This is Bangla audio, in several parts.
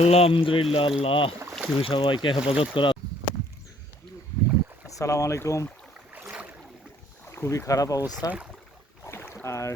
আলহামদুলিল্লাহ, আল্লাহ। তুমি সবাইকে হেফাজত করা। আসসালামু আলাইকুম। খুবই খারাপ অবস্থা। আর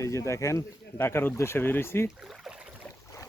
এই যে দেখেন, ঢাকার উদ্দেশ্যে বেরিয়েছি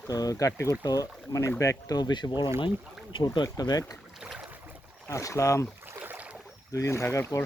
তো কাটতে করতে মানে ব্যাগটাও বেশি বড় নয় ছোট একটা ব্যাগ আসলাম দুই দিন থাকার পর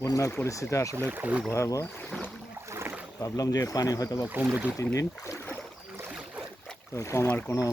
বন্যার পরিস্থিতি আসলে খুবই ভয়াবহ। ভাবলাম যে পানি হয়তো বা কমবে দু তিন দিন। তো কমার কোনো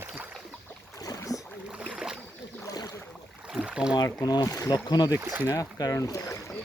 কমার কোনো লক্ষণও দেখছি না, কারণ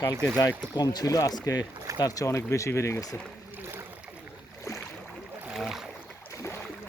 কালকে যা একটু কম ছিল, আজকে তার চেয়ে অনেক বেশি বেড়ে গেছে।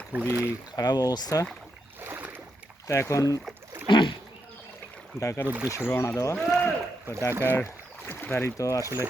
খুবই খারাপ অবস্থা। তা এখন ঢাকার উদ্দেশ্যে রওনা দেওয়া। তো ঢাকার গাড়ি তো আসলে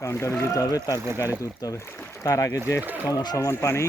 কাউন্টারে যেতে হবে, তারপর গাড়িতে উঠতে হবে। তার আগে যে কমর সমান পানি,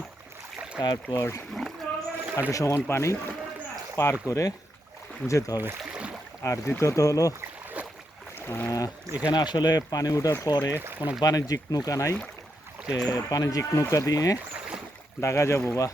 তারপর হাঁটু সমান পানি পার করে যেতে হবে। আর দ্বিতীয়ত হলো এখানে আসলে পানি ওঠার পরে কোনো বাণিজ্যিক নৌকা নাই, যে বাণিজ্যিক নৌকা দিয়ে ঢাকা যাব বা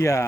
ইয়া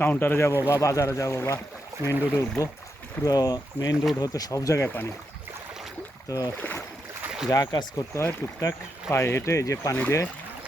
কাউন্টারে যাব বা বাজারে যাব বা মেন রোডে উঠবো। পুরো মেন রোড হতে সব জায়গায় পানি। তো যা কাজ করতে হয় টুকটাক পায়ে হেঁটে যে পানি দিয়ে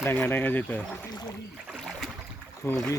ডেঙে ডেঙে যেতে হয়। খুবই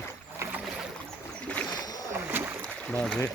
বাজে।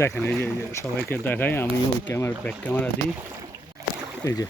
দেখেন, এই যে সবাইকে দেখাই, আমি ওই ক্যামেরা, ব্যাক ক্যামেরা দিই। এই যে।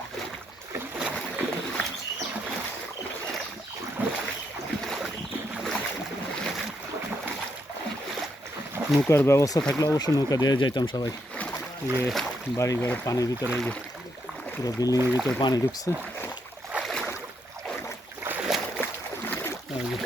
নৌকার ব্যবস্থা থাকলে অবশ্যই নৌকা দিয়ে যাইতাম সবাই। যে বাড়ি ঘরে পানির ভিতরে পুরো বিল্ডিংয়ের ভিতরে পানি ঢুকছে এই যে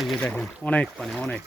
এই যে দেখেন, অনেক পানি, অনেক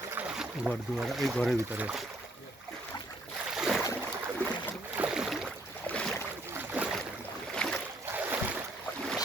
ঘর দুয়ার এই ঘরের ভিতরে।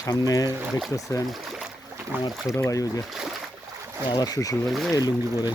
সামনে দেখতেছেন আমার ছোট ভাই, ওই যে আবার শ্বশুর বাড়ি, এই লুঙ্গি পরে।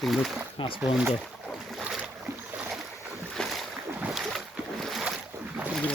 কিন্তু আজ পর্যন্ত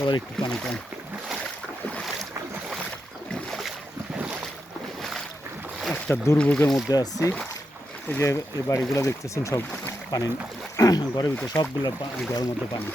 আবার একটু পানি কম। একটা দুর্ভোগের মধ্যে আছি। এই যে এই বাড়িগুলো দেখতেছেন সব পানি, ঘরের ভিতরে সবগুলো ঘরের মধ্যে পানি।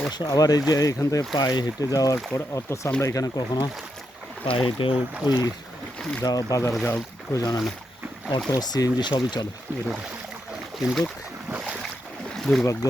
অবশ্য আবার এই যে এখান থেকে পায়ে হেঁটে যাওয়ার পর, অথচ আমরা এখানে কখনো পায়ে হেঁটে ওই- যাওয়া, বাজারে যাওয়ার প্রয়োজন না। অটো, সিএনজি সবই চলে এই রোডে। কিন্তু দুর্ভাগ্য।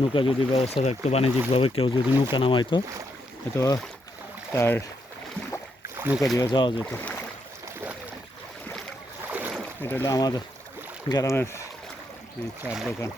নৌকা যদি ব্যবস্থা থাকতো, বাণিজ্যিকভাবে কেউ যদি নৌকা নামাইতো হয়তো তার নৌকা দিয়ে যাওয়া যেত। এটা হলো আমাদের গ্রামের চার দোকান।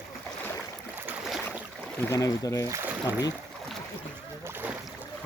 দোকানের ভিতরে পানি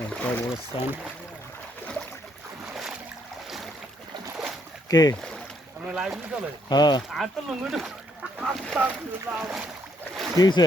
একটা বড় স্থান কে? হ্যাঁ। কি হয়েছে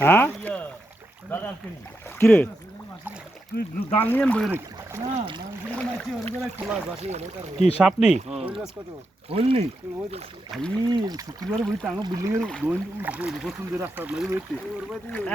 হ্যাঁ? কিরে তুই দাম নিয়ে বই রেখে কি সাপনি বললি আমি শুক্রবার বই টাঙ্গা বিল্ডিং এর বসুন যে রাস্তা লাগে বইতে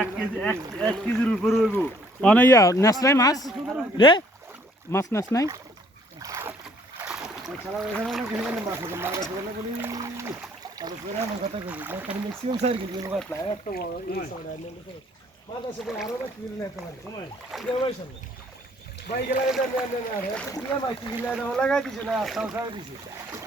এক কেজি এক কেজির উপরে হইব অনাইয়া নাচ নাই মাছ রে মাছ নাচ নাই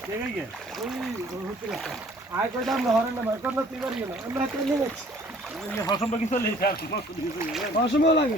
দেখে গে হসম বাকি চলে অসময় লাগে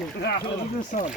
চল।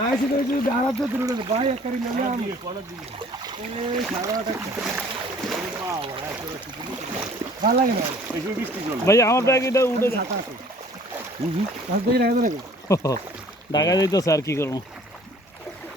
আইসি তো যদি দাঁড়াত দূরে ভাই একারি নেমে আমি এই সারাটা ভালো লাগে না? একটু বৃষ্টি চলে ভাই আমার ব্যাগ এটা উঠে ছাতা আছে। ঢাকা যাইতেছে আর কি করব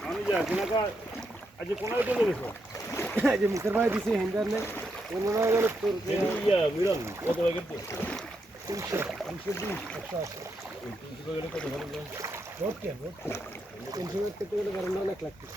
আমি যা আজ কোনায় চলে গেছো যে মিস্টার ভাই দিছে হিন্দার নে অন্য না গেল তোর ইয়া মিলন কত বাগের তো তিনশো তিনশো বিশ একশো আশি তিনশো ভোট গেলে গরম না এক লাখ টাকা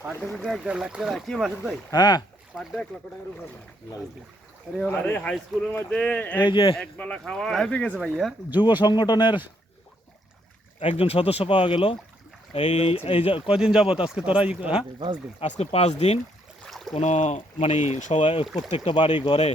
পার ডে এক লাখ টাকা, কি মাসের ভাই হ্যাঁ। যুব সংগঠনের একজন সদস্য পাওয়া গেল। এই এই যে কদিন যাবত? আজকে তোরা হ্যাঁ? আজকে পাঁচ দিন। কোনো মানে সবাই প্রত্যেকটা বাড়ি ঘরে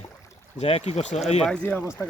যায় কি করছে? এই অবস্থা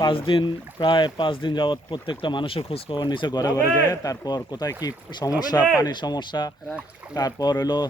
পাঁচ দিন প্রায় পাঁচ দিন যাবত প্রত্যেকটা মানুষের খোঁজ খবর নিচে ঘরে ঘরে যায় তারপর কোথায় কি সমস্যা পানির সমস্যা তারপর হলো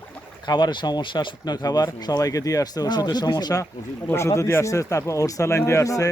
খাবারের সমস্যা শুকনো খাবার সবাইকে দিয়ে আসছে ওষুধের সমস্যা ওষুধও ওষুধ দিয়ে আসছে তারপর ওর স্যালাইন দিয়ে আসছে।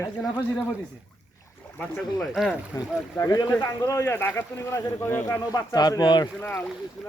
তারপর গেছি না।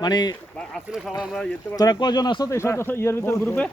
মানে বা- সবাই আমরা যেতে পারি। তোরা কজন আছো তো ইয়ের ভিতর গ্রুপে?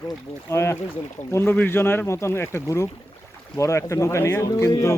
পনেরো বিশ জনের মতন একটা গ্রুপ বড় একটা নৌকা নিয়ে কিন্তু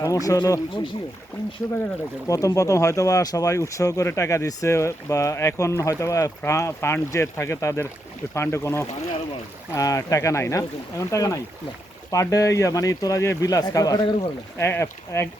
সমস্যা হলো প্রথম প্রথম হয়তোবা সবাই উৎসাহ করে টাকা দিচ্ছে বা এখন হয়তোবা ফান্ড যে থাকে তাদের ফান্ডে কোনো আহ, টাকা নাই না? এখন টাকা নাই? পার ডে ইয়া মানে তোরা যে বিলাস খাবার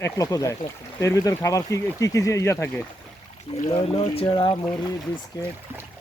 এক- লক্ষ যায়। এর ভিতর খাবার কি কি কি ইয়া থাকে? লইলো চেড়া মুড়ি বিস্কিট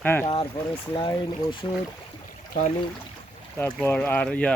হ্যাঁ। তারপরে স্লাইন ওষুধ পানি। তারপর আর ইয়া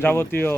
যাবতীয়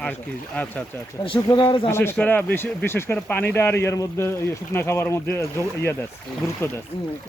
আর কি আচ্ছা আচ্ছা আচ্ছা। মানে খাবার বিশেষ করে বিশে- বিশেষ করে পানিটা আর ইয়ের মধ্যে শুকনো খাবারের মধ্যে ইয়ে দেয় গুরুত্ব দেয়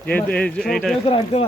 যে এই যে এইটা সব কেউ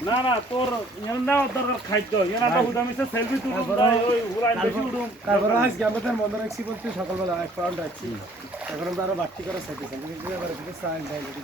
না। না তোর না দরকার খাদ্য এর সেলফি তুলুম ওই বেশি তারপরে আজকে আমাদের মনে রাখছি বলতে সকালবেলা এক পাউন্ড রাখছি। এখন তো আরও বাড়তি করে চাইতেছেন কিন্তু এবার থেকে সাইন দেয় যদি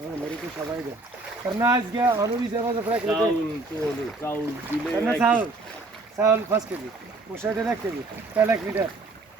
দেয় এখন মেরি তো সবাই দেয় কারণ আজকে অনুবি যাবা যখন এক চাউল তোর চাউল দিলে কেন চাউল চাউল পাঁচ কেজি পোশাকের এক কেজি তেল এক লিটার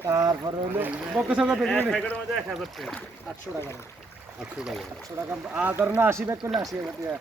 তারপরে হলো বক্ক সকাল থেকে এক প্যাকেটের মধ্যে এক হাজার টাকা আটশো টাকা দাম। আটশো টাকা আটশো টাকা আর ধরো না আশি ব্যাগ করলে আশি হাজার টাকা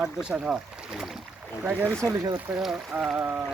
আট দশ হাজার হ্যাঁ প্যাকেট হলে চল্লিশ হাজার টাকা আহ,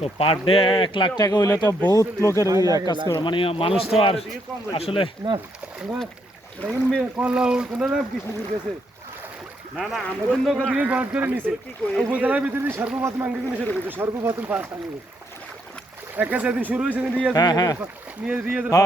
তো পার ডে এক লাখ টাকা হইলে তো বহুত লোকের ইয়ে কাজ করে মানে মানুষ তো আর কম আসলে না সর্বপ্রথম ফার্স্ট আঙ্গি একা যেদিন শুরু হয়েছে রিয়াজ হ্যাঁ, হ্যাঁ।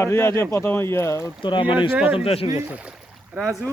রিয়াজ হ্যাঁ প্রথম ইয়া তোরা মানে প্রথমটা শুরু করছে রাজু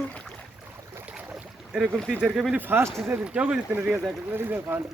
এরকম তিন চারকে মিলে ফার্স্ট যেদিন কেউ করে দিতেন রিয়াজ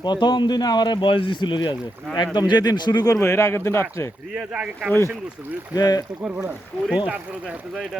প্রথম দিনে আমার বয়স দিছিল রিয়াজে। একদম যেদিন শুরু করব এর আগের দিন রাত্রে। রিয়াজ আগে কানেকশন করছে যে তো করব না।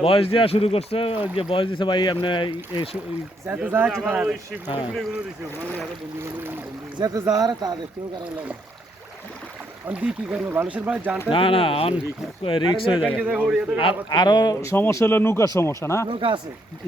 বয়স দেওয়া শুরু করছে ওই যে বয়স দিছে ভাই আপনি এই যাতে যা ইচ্ছে তা ওই শিবগুলো দিছে মানে হাতে বন্ধু বন্ধু যাতে যা আর তা দেখ কেউ কারণ লাগে আমি দিয়ে কি করব মানুষের বাড়ি জানতে না না রিক্স হয়ে যায় আরও সমস্যা হলো নৌকার সমস্যা না?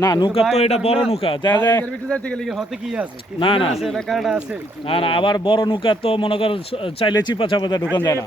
না নৌকা তো এটা বড় নৌকা। দেখা যায় বাইকের ভিতরে যাইতে গেলে কি হতে কি আছে? না, না। না কারণ আছে? আর আবার বড় নৌকা তো মনে কর চাইলে চিপা চাপাতে ঢুকান যায় না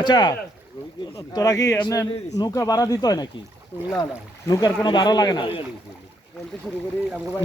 আচ্ছা। তোরা কি এমনি নৌকা ভাড়া দিতে হয় নাকি? না না। নৌকার কোনো ভাড়া লাগে না?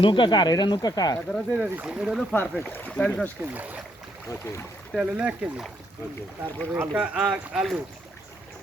নৌকা কার? এটা নৌকা কার? এটা হলো পারফেক্ট চার দশ কেজি। তেল হলো এক কেজি? তারপরে কা- আলু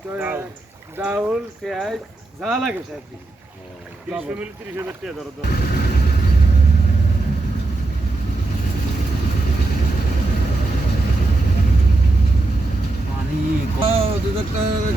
তো ডাউল পেঁয়াজ যা লাগে সব তিরিশ হাজার টাকা ধরো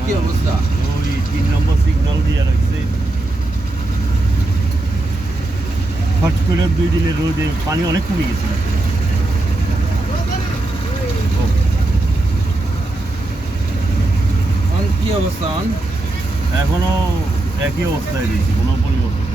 কি অবস্থা? ওই তিন নম্বর সিগন্যাল দিয়ে রাখছে হট করে দুই দিনের রোদে পানি অনেক কমে গেছে। অন কি অবস্থা অন? এখনও একই অবস্থায় রয়েছে কোনো পরিবর্তন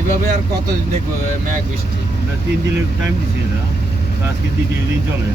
এভাবে আর কতদিন দেখব ম্যাগ বৃষ্টি? তিন দিনের টাইম দিছি এরা আজকে দ্বিতীয় দিন চলে।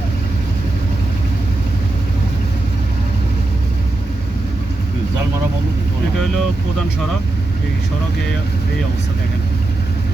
এটা হলো প্রধান সড়ক এই সড়কে এই অবস্থা দেখেন।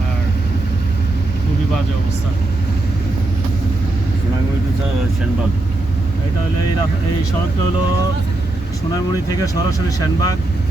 আর খুবই বাজে অবস্থা। এটা হলো এই সড়কটা হলো সোনারমণি থেকে সরাসরি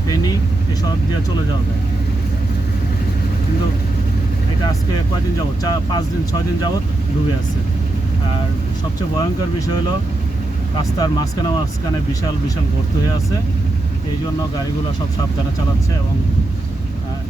ফেনী এই সড়ক দিয়ে চলে যাওয়া যায়। কিন্তু এটা আজকে কয়দিন যাবত চার পাঁচ দিন, ছয় দিন যাবত ডুবে আছে। আর সবচেয়ে ভয়ঙ্কর বিষয় হলো, রাস্তার মাঝখানে মাঝখানে বিশাল বিশাল গর্ত হয়ে আছে। এই জন্য গাড়িগুলো সব সাবধানে চালাচ্ছে এবং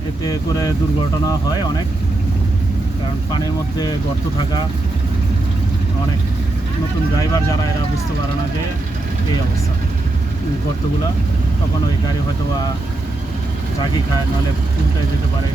এতে করে দুর্ঘটনা হয় অনেক। কারণ পানির মধ্যে গর্ত থাকা অনেক নতুন ড্রাইভার যারা, এরা বুঝতে পারে না যে এই অবস্থা। গর্তগুলা তখন ওই গাড়ি হয়তো বা জাগি খায় নাহলে উল্টে যেতে পারে।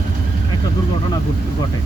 একটা দুর্ঘটনা ঘট- ঘটে।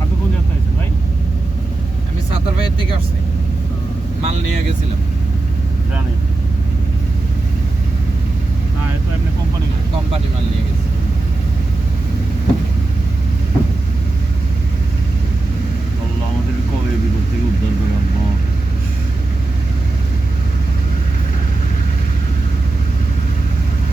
আপনি কোন যাত্রা আছেন ভাই? আমি সাতার ভাইয়ের থেকে আসছি। মাল নিয়ে গেছিলাম। জানি